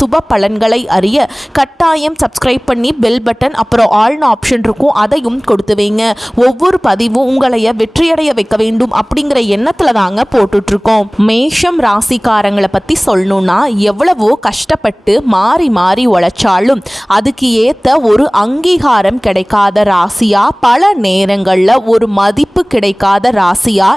சுப பலன்களை அறிய கட்டாயம் சப்ஸ்கிரைப் பண்ணி பெல் பட்டன் அப்புறம் ஆள்னு ஆப்ஷன் இருக்கும் அதையும் கொடுத்து வைங்க. ஒவ்வொரு பதிவும் உங்களைய வெற்றியடைய வைக்க வேண்டும் அப்படிங்கிற எண்ணத்துல தாங்க போட்டுட்டு இருக்கோம் மேஷம் ராசிக்காரங்களை பத்தி சொல்லணும்னா எவ்வளவோ கஷ்டப்பட்டு மாறி மாறி உழைச்சாலும் அதுக்கு ஏத்த ஒரு அங்கீகாரம் கிடைக்காத ராசியா பல நேரங்களில் ஒரு மதிப்பு கிடைக்காத ராசியா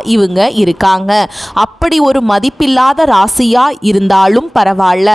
இவங்க இருக்காங்க. அப்படி ஒரு மதிப்பில்லாத ராசியா இருந்தாலும் பரவாயில்ல.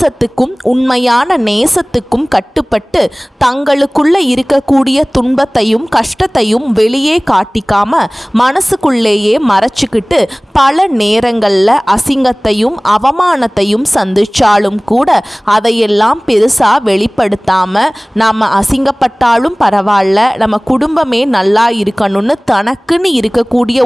பாசத்துக்கும் உண்மையான நேசத்துக்கும் கட்டுப்பட்டு தங்களுக்குள்ள இருக்கக்கூடிய துன்பத்தையும் கஷ்டத்தையும் வெளியே காட்டிக்காம மனசுக்குள்ளேயே மறைச்சிக்கிட்டு பல நேரங்களில் அசிங்கத்தையும் அவமானத்தையும் சந்திச்சாலும் கூட அதையெல்லாம் பெருசாக வெளிப்படுத்தாம நாம் அசிங்கப்பட்டாலும் பரவாயில்ல நம்ம குடும்பமே நல்லா இருக்கணும்னு தனக்குன்னு இருக்கக்கூடிய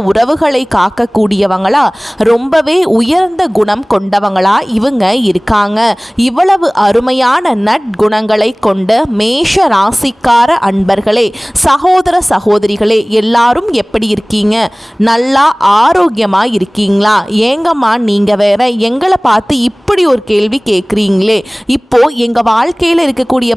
உறவுகளை காக்கக்கூடியவங்களா ரொம்பவே உயர்ந்த குணம் கொண்டவங்களா இவங்க இருக்காங்க. இவ்வளவு அருமையான நற்குணங்களை கொண்ட மேஷ ராசிக்கார அன்பர்களே சகோதர சகோதரிகளே எல்லாரும் எப்படி இருக்கீங்க? நல்லா ஆரோக்கியமா இருக்கீங்களா? ஏங்கம்மா நீங்க வேற எங்களை பார்த்து இப்படி ஒரு கேள்வி கேட்குறீங்களே. இப்போ எங்க வாழ்க்கையில் இருக்கக்கூடிய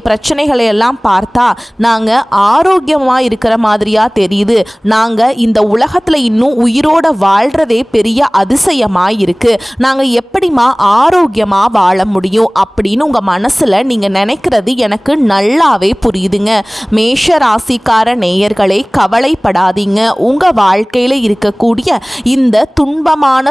பிரச்சனைகளை எல்லாம் பார்த்தா நாங்க ஆரோக்கியமா இருக்கிற மாதிரியா தெரியுது. நாங்க இந்த உலகத்துல இன்னும் உயிரோட வாழ்றதே பெரிய அதிசயமா இருக்கு. நாங்க எப்படிமா ஆரோக்கியமா வாழ முடியும்? அப்படின்னு உங்கள் மனசில் நீங்கள் நினைக்கிறது எனக்கு நல்லாவே புரியுதுங்க. மேஷ ராசிக்கார நேயர்களே கவலைப்படாதீங்க. உங்கள் வாழ்க்கையில் இருக்கக்கூடிய இந்த துன்பமான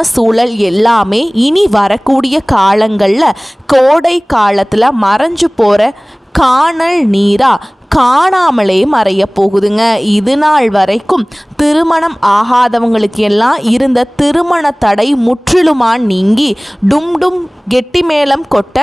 சூழல் எல்லாமே இனி வரக்கூடிய காலங்களில் கோடை காலத்தில் மறைஞ்சு போகிற காணல் நீரா காணாமலே மறைய போகுதுங்க. இது நாள் வரைக்கும் திருமணம் ஆகாதவங்களுக்கு எல்லாம் இருந்த திருமண தடை முற்றிலுமா நீங்கி டும் டும் கெட்டி மேளம் கொட்ட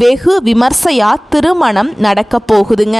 வெகு விமர்சையா திருமணம் நடக்க போகுதுங்க.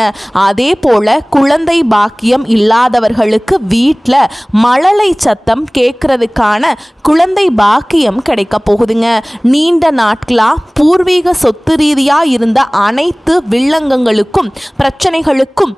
அதே போல குழந்தை பாக்கியம் இல்லாதவர்களுக்கு வீட்டில் மழலை சத்தம் கேட்கறதுக்கான குழந்தை பாக்கியம் கிடைக்க போகுதுங்க. நீண்ட நாட்களா பூர்வீக சொத்து ரீதியாக இருந்த அனைத்து வில்லங்கங்களுக்கும் பிரச்சனைகளுக்கும் alaikum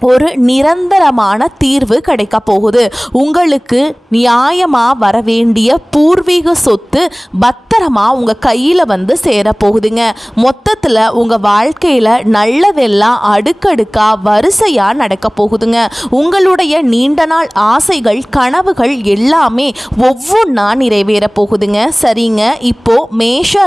ஒரு நிரந்தரமான தீர்வு கிடைக்க போகுது. உங்களுக்கு நியாயமாக வர வேண்டிய பூர்வீக சொத்து பத்திரமா உங்கள் கையில் வந்து சேரப்போகுதுங்க மொத்தத்தில் உங்கள் வாழ்க்கையில் நல்லதெல்லாம் அடுக்கடுக்காக வரிசையாக நடக்க போகுதுங்க. உங்களுடைய நீண்ட நாள் ஆசைகள் கனவுகள் எல்லாமே ஒவ்வொன்றா நிறைவேற போகுதுங்க. சரிங்க? இப்போ மேஷ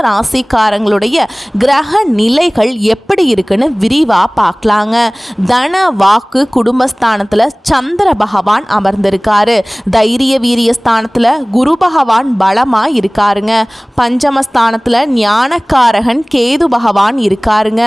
ராசிக்காரங்களுடைய கிரக நிலைகள் எப்படி இருக்குன்னு விரிவாக பார்க்கலாங்க. தன வா வாக்கு குடும்பஸ்தானத்தில் சந்திர பகவான் அமர்ந்திருக்காரு. தைரிய வீரிய ஸ்தானத்தில் குரு பகவான் பலமாக இருக்காருங்க பஞ்சமஸ்தானத்தில் ஞானக்காரகன் கேது பகவான் இருக்காருங்க.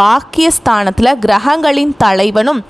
பாக்கியஸ்தானத்தில் கிரகங்களின் தலைவனும்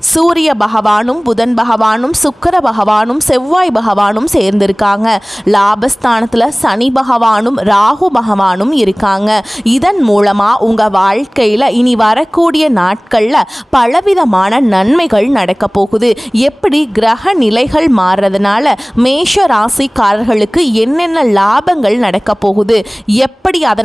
சூரிய பகவானும் புதன் பகவானும் சுக்கர பகவானும் செவ்வாய் பகவானும் சேர்ந்திருக்காங்க. லாபஸ்தானத்தில் சனி பகவானும் ராகு பகவானும் இருக்காங்க. இதன் மூலமாக உங்கள் வாழ்க்கையில் இனி வரக்கூடிய நாட்களில் பலவிதமான நன்மைகள் நடக்க போகுது. எப்படி கிரக நிலைகள் மாறுறதுனால மேஷ ராசிக்காரர்களுக்கு என்னென்ன லாபங்கள் நடக்க போகுது? எப்படி அதை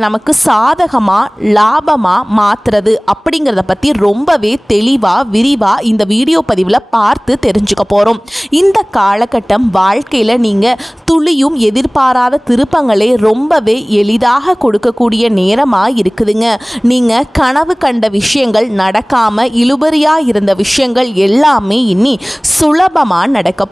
நமக்கு சாதகமாக லாபமாக மாற்றுறது அப்படிங்கிறத பற்றி ரொம்பவே தெளிவாக விரிவாக இந்த வீடியோ பதிவில் பார்த்து தெரிஞ்சுக்க போகிறோம் இந்த காலகட்டம் வாழ்க்கையில் நீங்கள் துளியும் எதிர்பாராத திருப்பங்களை ரொம்பவே எளிதாக கொடுக்கக்கூடிய நேரமாக இருக்குதுங்க. நீங்கள் கனவு கண்ட விஷயங்கள் நடக்காமல் இழுபறியாக இருந்த விஷயங்கள் எல்லாமே இனி சுலபமாக நடக்க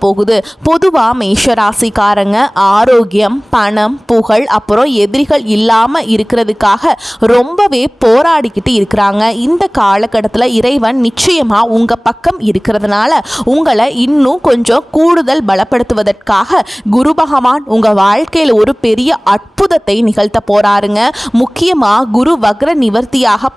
போகுது. பொதுவாக மேஷராசிக்காரங்க ஆரோக்கியம் பணம் புகழ் அப்புறம் எதிரிகள் இல்லாமல் இருக்கிறதுக்காக ரொம்பவே போராடிக்கிட்டு இருக்கிறாங்க. இந்த காலகட்டத்தில் இறைவன் நிச்சயமாக உங்கள் பக்கம் இருக்கிறதுனால உங்களை இன்னும் கொஞ்சம் கூடுதல் பலப்படுத்துவதற்காக குரு பகவான் உங்கள் வாழ்க்கையில் ஒரு பெரிய அற்புதத்தை நிகழ்த்த போகிறாருங்க முக்கியமாக குரு வக்ர நிவர்த்தியாக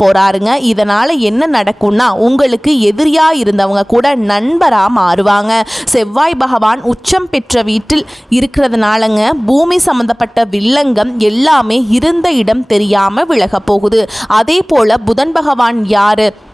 போகிறாருங்க இதனால் என்ன நடக்கும்னா உங்களுக்கு எதிரியாக இருந்தவங்க கூட நண்பராக மாறுவாங்க. செவ்வாய் பகவான் உச்சம் பெற்ற வீட்டில் இருக்கிறதுனாலங்க பூமி சம்பந்தப்பட்ட வில்லங்கம் எல்லாமே இருந்த இடம் தெரியாமல் விலக போகுது. அதே போல் புதன் பகவான் யார்?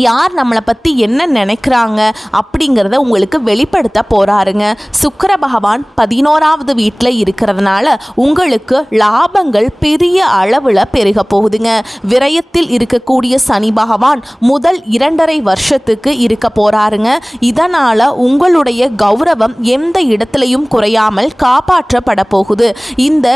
யார் நம்மளை பற்றி என்ன நினைக்கிறாங்க அப்படிங்கிறத உங்களுக்கு வெளிப்படுத்த போகிறாருங்க சுக்கர பகவான் பதினோராவது வீட்டில் இருக்கிறதுனால உங்களுக்கு லாபங்கள் பெரிய அளவில் பெருக போகுதுங்க. விரயத்தில் இருக்கக்கூடிய சனி பகவான் முதல் இரண்டரை வருஷத்துக்கு இருக்க போகிறாருங்க இதனால் உங்களுடைய கௌரவம் எந்த இடத்துலையும் குறையாமல் காப்பாற்றப்பட போகுது. இந்த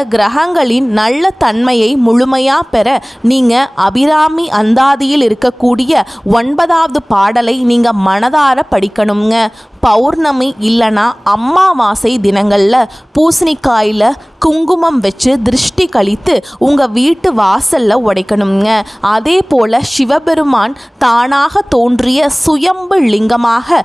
கிரகங்களின் நல்ல தன்மையை முழுமையாக பெற நீங்கள் அபிராமி அந்தாதியில் இருக்கக்கூடிய ஒன் ஒன்பதாவது பாடலை நீங்கள் மனதார படிக்கணுங்க பௌர்ணமி இல்லைனா அம்மாவாசை தினங்களில் பூசணிக்காயில் குங்குமம் வச்சு திருஷ்டி கழித்து உங்கள் வீட்டு வாசலில் உடைக்கணுங்க அதே போல் சிவபெருமான் தானாக தோன்றிய சுயம்பு லிங்கமாக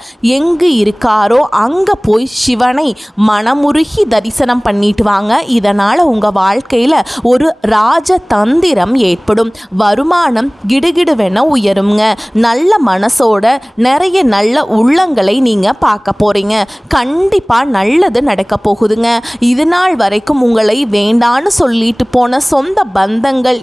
எங்கு இருக்காரோ அங்கே போய் சிவனை மனமுருகி தரிசனம் பண்ணிட்டு வாங்க. இதனால் உங்கள் வாழ்க்கையில் ஒரு ராஜ தந்திரம் ஏற்படும். வருமானம் கிடுகிடுவென உயருங்க நல்ல மனசோட நிறைய நல்ல உள்ளங்களை நீங்கள் பார்க்க போகிறீங்க கண்டிப்பாக நல்லது நடக்க போகுதுங்க. இது நாள் வரைக்கும் உங்களை வேண்டான்னு சொல்லிட்டு போன சொந்த பந்தங்கள்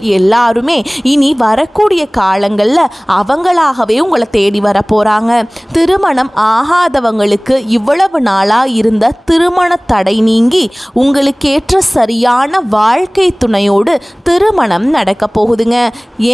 எல்லாருமே இனி வரக்கூடிய காலங்களில் அவங்களாகவே உங்களை தேடி வர போகிறாங்க திருமணம் ஆகாதவங்களுக்கு இவ்வளவு நாளாக இருந்த திருமண தடை நீங்கி உங்களுக்கேற்ற சரியான வாழ்க்கை துணையோடு திருமணம் நடக்க போகுதுங்க.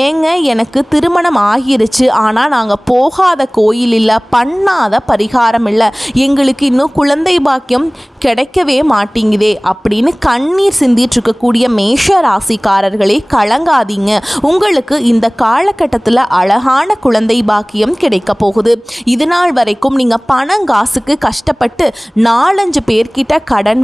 ஏங்க எனக்கு திருமணம் ஆகிருச்சு ஆனால் நாங்கள் போகாத கோயில் இல்லை பண்ணாத பரிகாரம் இல்லை. எங்களுக்கு இன்னும் குழந்தை பாக்கியம் கிடைக்கவே மாட்டேங்குதே அப்படின்னு கண் கண்ணீர் சிந்திட்டு இருக்கக்கூடிய மேஷ ராசிக்காரர்களே கலங்காதீங்க. உங்களுக்கு இந்த காலகட்டத்தில் அழகான குழந்தை பாக்கியம் கிடைக்க போகுது. இது நாள் வரைக்கும் நீங்கள் பணம் காசுக்கு கஷ்டப்பட்டு நாலஞ்சு பேர்கிட்ட கடன்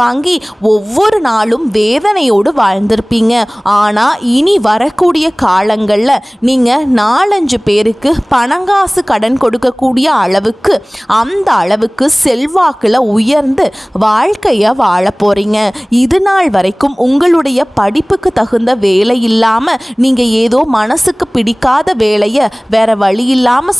வாங்கி ஒவ்வொரு நாளும் வேதனையோடு வாழ்ந்திருப்பீங்க. ஆனால் இனி வரக்கூடிய காலங்களில் நீங்கள் நாலஞ்சு பேருக்கு பணங்காசு கடன் கொடுக்கக்கூடிய அளவுக்கு அந்த அளவுக்கு செல்வாக்கில் உயர்ந்து வாழ்க்கையை வாழ போகிறீங்க இது நாள் வரைக்கும் உங்களுடைய படிப்புக்கு தகுந்த வேலை இல்லாமல் நீங்கள் ஏதோ மனசுக்கு பிடிக்காத வேலையை வேற வழி இல்லாமல்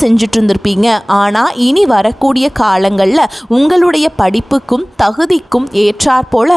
செஞ்சுட்டு இருந்திருப்பீங்க ஆனால் இனி வரக்கூடிய காலங்களில் உங்களுடைய படிப்புக்கும் தகுதிக்கும் ஏற்றாற் போல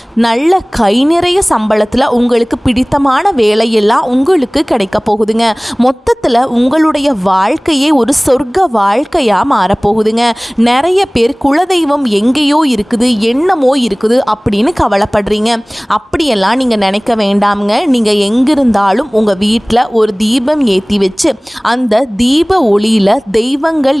நல்ல கை நிறைய சம்பளத்தில் உங்களுக்கு பிடித்தமான வேலையெல்லாம் உங்களுக்கு கிடைக்க போகுதுங்க. மொத்தத்தில் உங்களுடைய வாழ்க்கையே ஒரு சொர்க்க வாழ்க்கையாக மாறப்போகுதுங்க. நிறைய பேர் குலதெய்வம் எங்கேயோ இருக்குது என்னமோ இருக்குது அப்படின்னு கவலைப்படுறீங்க. அப்படியெல்லாம் நீங்கள் நினைக்க வேண்டாமுங்க. நீங்கள் எங்கிருந்தாலும் உங்கள் வீட்டில் ஒரு தீபம் ஏற்றி வச்சு அந்த தீப ஒளியில் தெய்வங்கள்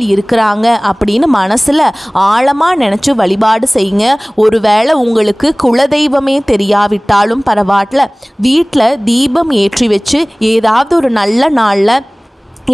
இருக்கிறாங்க அப்படின்னு மனசில் ஆழமாக நினச்சி வழிபாடு செய்யுங்க. ஒருவேளை உங்களுக்கு குலதெய்வமே தெரியாவிட்டாலும் பரவாயில்ல. வீட்டில் தீபம் ஏற்றி வச்சு ஏதாவது ஒரு நல்ல நாளில்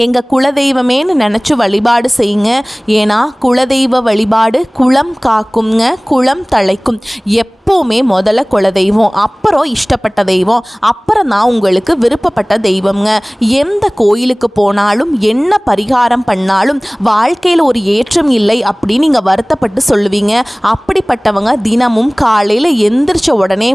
எங்கள் குலதெய்வமேன்னு நினச்சி வழிபாடு செய்யுங்க. ஏன்னா குலதெய்வ வழிபாடு குளம் காக்குங்க குளம் தழைக்கும் எப்போவுமே முதல்ல குலதெய்வம் அப்புறம் இஷ்டப்பட்ட தெய்வம் அப்புறம் தான் உங்களுக்கு விருப்பப்பட்ட தெய்வம்ங்க. எந்த கோயிலுக்கு போனாலும் என்ன பரிகாரம் பண்ணாலும் வாழ்க்கையில் ஒரு ஏற்றம் இல்லை அப்படின்னு நீங்கள் வருத்தப்பட்டு சொல்லுவீங்க. அப்படிப்பட்டவங்க தினமும் காலையில் எந்திரிச்ச உடனே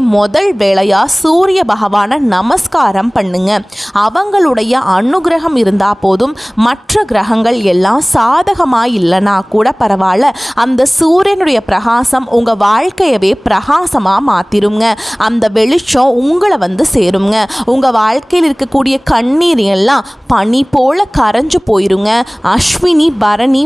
முதல் வேலையாக சூரிய பகவானை நமஸ்காரம் பண்ணுங்க. அவங்களுடைய அனுகிரகம் இருந்தால் போதும். மற்ற கிரகங்கள் எல்லாம் சாதகமாக இல்லைனா கூட பரவாயில்ல. அந்த சூரியனுடைய பிரகாசம் உங்கள் வாழ்க்கையவே பிரகாசமாக மாற்றிருங்க அந்த வெளிச்சம் உங்களை வந்து சேருங்க. உங்கள் வாழ்க்கையில் இருக்கக்கூடிய கண்ணீர் எல்லாம் பனி போல கரைஞ்சு போயிருங்க. அஸ்வினி பரணி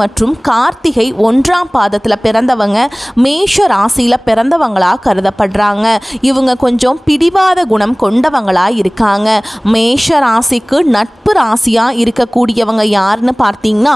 மற்றும் கார்த்திகை ஒன்றாம் பாதத்தில் பிறந்தவங்க மேஷ ராசியில் பிறந்தவங்களாக கருதப்படுறாங்க. இவங்க கொஞ்சம் பிடிவாத குணம் கொண்டவங்களாக இருக்காங்க. மேஷ ராசிக்கு நட்பு ராசியாக இருக்கக்கூடியவங்க யாருன்னு பார்த்தீங்கன்னா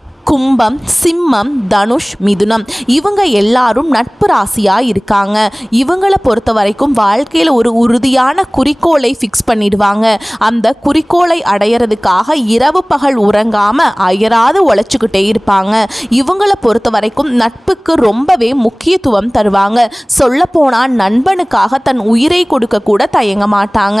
கும்பம் சிம்மம் தனுஷ் மிதுனம். இவங்க எல்லாரும் நட்பு ராசியாக இருக்காங்க இவங்களை பொறுத்த வரைக்கும் வாழ்க்கையில் ஒரு உறுதியான குறிக்கோளை ஃபிக்ஸ் பண்ணிடுவாங்க. அந்த குறிக்கோளை அடையிறதுக்காக இரவு பகல் உறங்காமல் அயராது உழைச்சிக்கிட்டே இருப்பாங்க. இவங்களை பொறுத்த வரைக்கும் நட்புக்கு ரொம்பவே முக்கியத்துவம் தருவாங்க. சொல்லப்போனால் நண்பனுக்காக தன் உயிரை கொடுக்க கூட தயங்க மாட்டாங்க.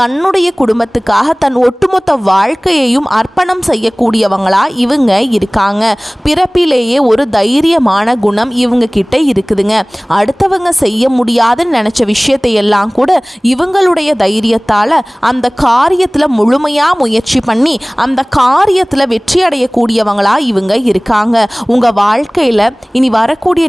தன்னுடைய குடும்பத்துக்காக தன் ஒட்டுமொத்த வாழ்க்கையையும் அர்ப்பணம் செய்யக்கூடியவங்களா இவங்க இருக்காங்க. பிறப்பிலேயே ஒரு தைரியமான குணம் இவங்க கிட்ட இருக்குதுங்க. அடுத்தவங்க செய்ய முடியாதுன்னு நினைச்ச விஷயத்தை எல்லாம் கூட இவங்களுடைய தைரியத்தால அந்த காரியத்துல முழுமையா முயற்சி பண்ணி அந்த காரியத்துல வெற்றி அடையக்கூடியவங்களா இவங்க இருக்காங்க. உங்க வாழ்க்கையில இனி வரக்கூடிய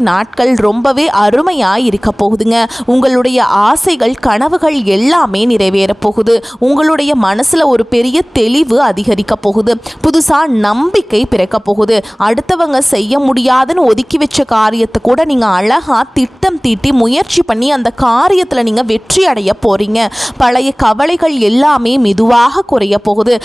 நாட்கள் ரொம்பவே அருமையா இருக்க போகுதுங்க. உங்களுடைய ஆசைகள் கனவுகள் எல்லாமே நிறைவேற போகுது. உங்களுடைய மனசுல ஒரு பெரிய தெளிவு அதிகரிக்க போகுது. புதுசா நம்பிக்கை பிறக்க போகுது. அடுத்தவங்க செய்ய முடியாதுன்னு ஒதுக்கி வச்ச காரியத்தை கூட நீங்க அழகா திட்டம் தீட்டி முயற்சி பண்ணி அந்த காரியத்துல நீங்க வெற்றி அடைய போறீங்க. பழைய கவலைகள் எல்லாமே மெதுவாக குறைய போகுது.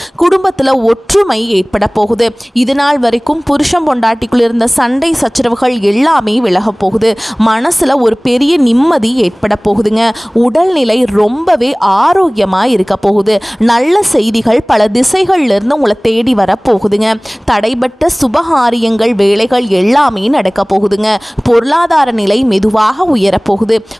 குடும்பத்துல ஒற்றுமை ஏற்பட போகுது. இது நாள் வரைக்கும் புருஷன் பொண்டாட்டிக்குள் இருந்த சண்டை சச்சரவுகள் எல்லாமே விலக போகுது. மனசுல ஒரு பெரிய நிம்மதி ஏற்பட போகுதுங்க. உடல்நிலை ரொம்பவே ஆரோக்கியமா இருக்க போகுது. நல்ல செய்திகள் பல திசைகள்ல இருந்து உங்களை தேடி வர போகுதுங்க. தடைபட்ட சுபகாரியங்கள் வேலைகள் எல்லாமே நடக்க போகுதுங்க. பொருளாதார நிலை மெதுவாக உயரப்போகுது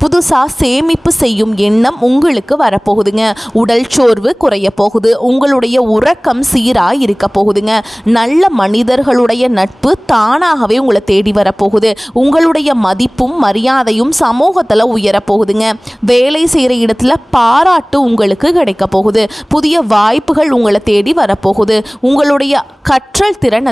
புதுசா சேமிப்பு செய்யும் எண்ணம் உங்களுக்கு வரப்போகுதுங்க உடல் சோர்வு குறைய போகுது. உங்களுடைய உறக்கம் சீரா இருக்க போகுதுங்க. நல்ல மனிதர்களுடைய நட்பு தானாகவே உங்களை தேடி வரப்போகுது உங்களுடைய மதிப்பும் மரியாதையும் சமூகத்தில் உயரப்போகுதுங்க வேலை செய்கிற இடத்துல பாராட்டு உங்களுக்கு கிடைக்க போகுது. புதிய வாய்ப்புகள் உங்களை தேடி வரப்போகுது உங்களுடைய கற்றல் திறன்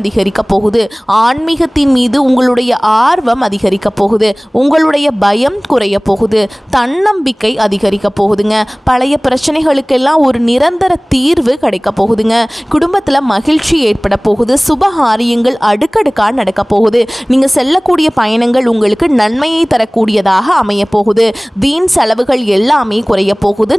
அதிகரிக்க போகுது. ஆன்மீகத்தின் மீது உங்களுடைய ஆர்வம் அதிகரிக்க போகுது. உங்களுடைய பயம் குறைய போகுது. தன்னம்பிக்கை அதிகரிக்க போகுதுங்க. பழைய பிரச்சனைகளுக்கெல்லாம் ஒரு நிரந்தர தீர்வு கிடைக்க போகுதுங்க. குடும்பத்தில் மகிழ்ச்சி ஏற்பட போகுது. சுபகாரியங்கள் அடுக்கடுக்காக நடக்க போகுது. நீங்கள் செல்லக்கூடிய பயணங்கள் உங்களுக்கு நன்மையை தரக்கூடியதாக அமைய போகுது. வீண் செலவுகள் எல்லாமே குறைய போகுது.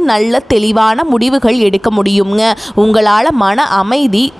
நல்ல தெளிவான முடிவுகள் எடுக்க முடியுங்க. உங்களால் மன அமைதி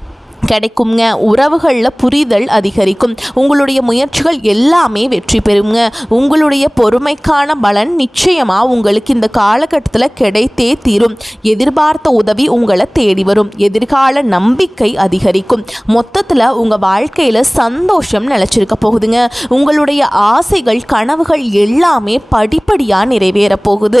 கிடைக்குங்க உறவுகளில் புரிதல் அதிகரிக்கும். உங்களுடைய முயற்சிகள் எல்லாமே வெற்றி பெறுங்க உங்களுடைய பொறுமைக்கான பலன் நிச்சயமாக உங்களுக்கு இந்த காலகட்டத்தில் கிடைத்தே தீரும். எதிர்பார்த்த உதவி உங்களை தேடி வரும். எதிர்கால நம்பிக்கை அதிகரிக்கும். மொத்தத்தில் உங்கள் வாழ்க்கையில் சந்தோஷம் நிலச்சிருக்க போகுதுங்க. உங்களுடைய ஆசைகள் கனவுகள் எல்லாமே படிப்படியாக நிறைவேற போகுது.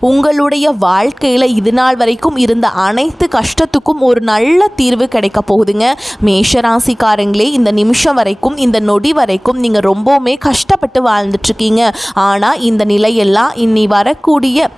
உங்களுடைய வாழ்க்கையில் இது நாள் வரைக்கும் இருந்த அனைத்து கஷ்டத்துக்கும் ஒரு நல்ல தீர்வு கிடைக்க போகுதுங்க. மேஷராசிக்காரங்களே இந்த நிமிஷம் வரைக்கும் இந்த நொடி வரைக்கும் நீங்கள் ரொம்பவுமே கஷ்டப்பட்டு வாழ்ந்துட்டுருக்கீங்க. ஆனால் இந்த நிலையெல்லாம் இன்னி வரக்கூடிய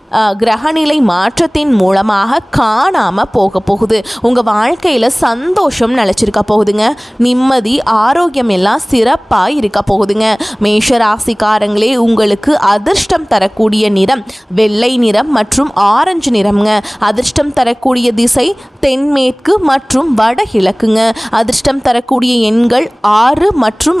கிரகநிலை மாற்றத்தின் மூலமாக காணாமல் போக போகுது. உங்கள் வாழ்க்கையில் சந்தோஷம் நிலச்சிருக்க போகுதுங்க. நிம்மதி ஆரோக்கியம் எல்லாம் சிறப்பாக இருக்க போகுதுங்க. மேஷ ராசிக்காரங்களே உங்களுக்கு அதிர்ஷ்டம் தரக்கூடிய நிறம் வெள்ளை நிறம் மற்றும் ஆரஞ்சு நிறம்ங்க. அதிர்ஷ்டம் தரக்கூடிய திசை தென்மேற்கு மற்றும் வடகிழக்குங்க. அதிர்ஷ்டம் தரக்கூடிய எண்கள் ஆறு மற்றும்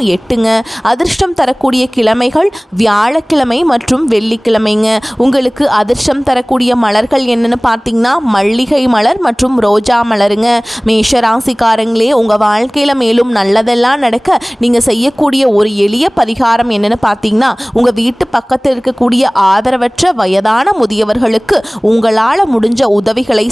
எட்டுங்க. அதிர்ஷ்டம் தரக்கூடிய கிழமைகள் வியாழக்கிழமை மற்றும் வெள்ளிக்கிழமைங்க. உங்களுக்கு அதிர்ஷ்டம் அதிர்ஷ்டம் தரக்கூடிய மலர்கள் என்னென்னு பார்த்தீங்கன்னா மல்லிகை மலர் மற்றும் ரோஜா மலருங்க. மேஷ ராசிக்காரங்களே உங்கள் வாழ்க்கையில் மேலும் நல்லதெல்லாம் நடக்க நீங்கள் செய்யக்கூடிய ஒரு எளிய பரிகாரம் என்னென்னு பார்த்தீங்கன்னா உங்கள் வீட்டு பக்கத்தில் இருக்கக்கூடிய ஆதரவற்ற வயதான முதியவர்களுக்கு உங்களால் முடிஞ்ச உதவிகளை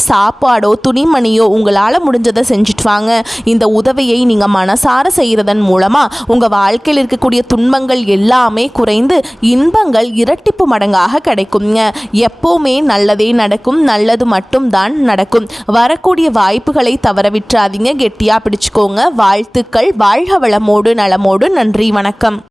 சாப்பாடோ துணிமணியோ உங்களால் முடிஞ்சதை செஞ்சுட்டு வாங்க. இந்த உதவியை நீங்கள் மனசார செய்கிறதன் மூலமாக உங்கள் வாழ்க்கையில் இருக்கக்கூடிய துன்பங்கள் எல்லாமே குறைந்து இன்பங்கள் இரட்டிப்பு மடங்காக கிடைக்குங்க. எப் எப்போவுமே நல்லதே நடக்கும் நல்லது மட்டும் தான் நடக்கும். வரக்கூடிய வாய்ப்புகளை தவற விட்டுறாதீங்க கெட்டியாக பிடிச்சிக்கோங்க. வாழ்த்துக்கள். வாழ்க வளமோடு நலமோடு. நன்றி. வணக்கம்.